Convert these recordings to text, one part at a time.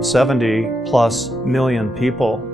70 plus million people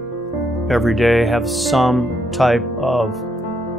every day have some type of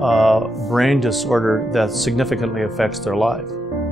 uh, brain disorder that significantly affects their life.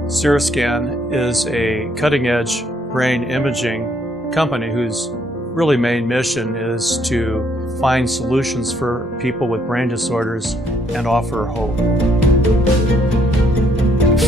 CereScan is a cutting edge brain imaging company whose really main mission is to find solutions for people with brain disorders and offer hope.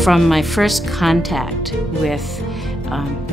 From my first contact with um,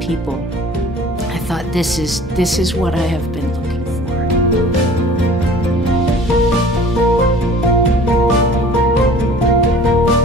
people, thought this is this is what I have been looking for.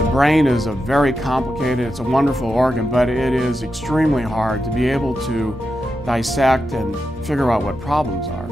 The brain is a very complicated, it's a wonderful organ, but it is extremely hard to be able to dissect and figure out what problems are.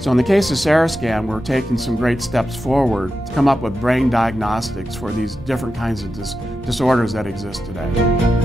So in the case of CereScan, we're taking some great steps forward to come up with brain diagnostics for these different kinds of dis disorders that exist today.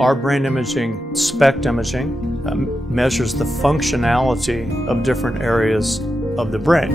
Our brain imaging, SPECT imaging, um, measures the functionality of different areas of the brain.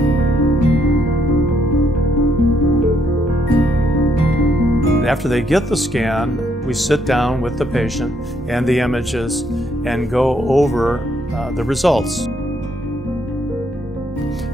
After they get the scan, we sit down with the patient and the images and go over uh, the results.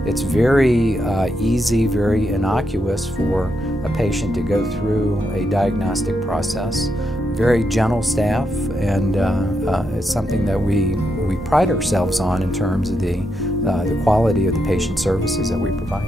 It's very uh, easy, very innocuous for a patient to go through a diagnostic process. Very gentle staff, and uh, uh, it's something that we, we pride ourselves on in terms of the, uh, the quality of the patient services that we provide.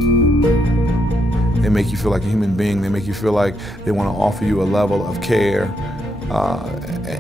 They make you feel like a human being. They make you feel like they want to offer you a level of care uh,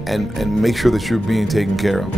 and, and make sure that you're being taken care of.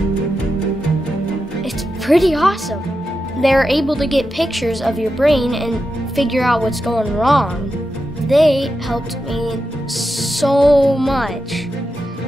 It's pretty awesome. They're able to get pictures of your brain and figure out what's going wrong. They helped me so much.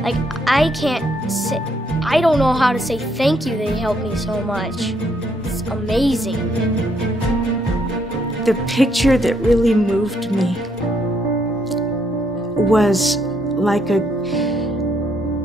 Like, I can't say, I don't know how to say thank you, they helped me so much. It's amazing the picture that really moved me was like a,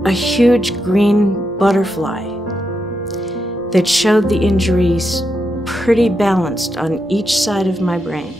a huge green butterfly that showed the injuries pretty balanced on each side of my brain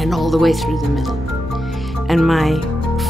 and all the way through the middle. And my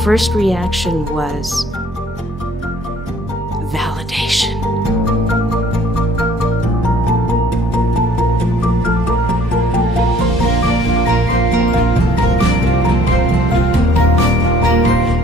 first reaction was validation.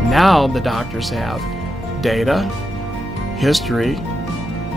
Now the doctors have data, history,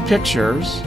pictures,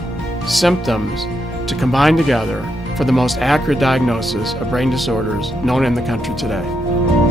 symptoms to combine together for the most accurate diagnosis of brain disorders known in the country today.